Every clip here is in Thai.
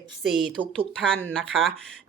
FC ทุกทุกๆท่านนะคะ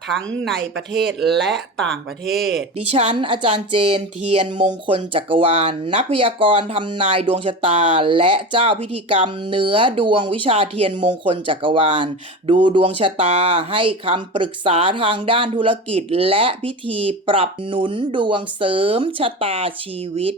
ทั้งในประเทศและต่างประเทศ ดิฉัน อาจารย์เจนเทียนมงคลจักรวาลนักพยากรณ์ทำนายดวงชะตา และเจ้าพิธีกรรมเนื้อดวงวิชาเทียนมงคลจักรวาล ดูดวงชะตาให้คำปรึกษาทางด้านธุรกิจ และพิธีปรับหนุนดวงเสริมชะตาชีวิต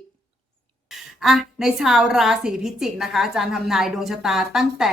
อะในชาวราศีพิจิกนะคะ อาจารย์ทำนายดวงชะตาตั้งแต่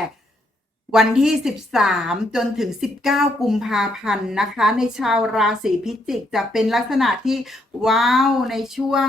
วันที่ 13 จนถึง 19 กุมภาพันธ์นะคะ ในชาวราศีพิจิกจะเป็นลักษณะที่ว้าวในช่วง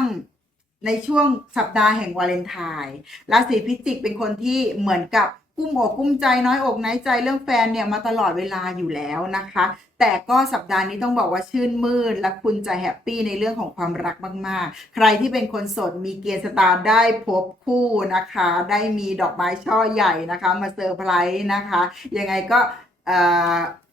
ในช่วงสัปดาห์แห่งวาเลนไทน์ราศีพิจิกเป็นคนที่เหมือนกับ กุ้มอกกุ้มใจน้อยอกน้อยใจเรื่องแฟนเนี่ยมาตลอดเวลาอยู่แล้วนะคะ แต่ก็สัปดาห์นี้ต้องบอกว่าชื่นมื่น และคุณจะแฮปปี้ในเรื่องของความรักมากๆ ใครที่เป็นคนโสดมีเกณฑ์สตาร์ได้พบคู่นะคะ ได้มีดอกไม้ช่อใหญ่นะคะ มาเซอร์ไพรส์นะคะ ยังไงก็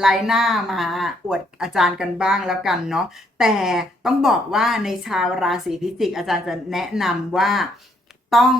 ไลน์หน้ามาอวดอาจารย์กันบ้างแล้วกันเนาะแต่ต้องบอกว่าในชาวราศีพิจิกอาจารย์จะแนะนำว่าต้อง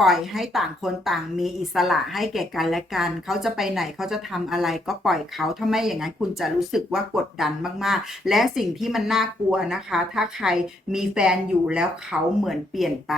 ปล่อยให้ต่างคนต่างมีอิสระให้แก่กันและกัน เขาจะไปไหนเขาจะทำอะไรก็ปล่อยเขาถ้าไม่อย่างนั้นคุณจะรู้สึกว่ากดดันมากๆ และสิ่งที่มันน่ากลัวนะคะ ถ้าใครมีแฟนอยู่แล้วเขาเหมือนเปลี่ยนไป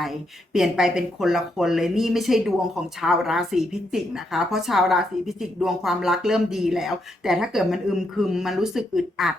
เปลี่ยนไปเป็นคนละคนเลยนี่ไม่ใช่ดวงของชาวราศีพิจิกนะคะ เพราะชาวราศีพิจิกดวงความรักเริ่มดีแล้ว แต่ถ้าเกิดมันอึมครึมมันรู้สึกอึดอัด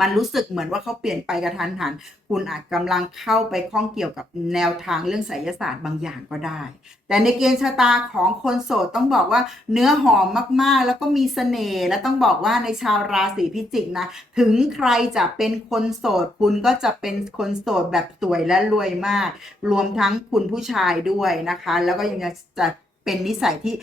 มันรู้สึกเหมือนว่าเขาเปลี่ยนไปกระทันหัน คุณอาจกำลังเข้าไปข้องเกี่ยวกับแนวทางเรื่องไสยศาสตร์บางอย่างก็ได้ แต่ในเกณฑ์ชะตาของคนโสดต้องบอกว่าเนื้อหอมมากๆ แล้วก็มีเสน่ห์ และต้องบอกว่าในชาวราศีพิจิกนะ ถึงใครจะเป็นคนโสด คุณก็จะเป็นคนโสดแบบสวยและรวยมาก รวมทั้งคุณผู้ชายด้วยนะคะ แล้วก็ยังจะ เป็นนิสัยที่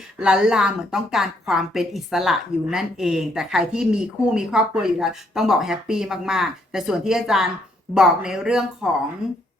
ลันลาเหมือนต้องการความเป็นอิสระอยู่นั่นเอง แต่ใครที่มีคู่มีครอบครัวอยู่แล้ว ต้องบอกแฮปปี้มากๆ แต่ส่วนที่อาจารย์บอกในเรื่องของ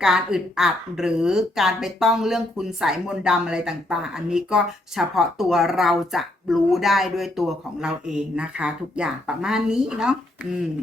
การอึดอัดหรือการไปต้องเรื่องคุณสายมนต์ดำอะไรต่าง ๆ อันนี้ก็เฉพาะตัวเราจะรู้ได้ด้วยตัวของเราเองนะคะ ทุกอย่างประมาณนี้เนาะอืม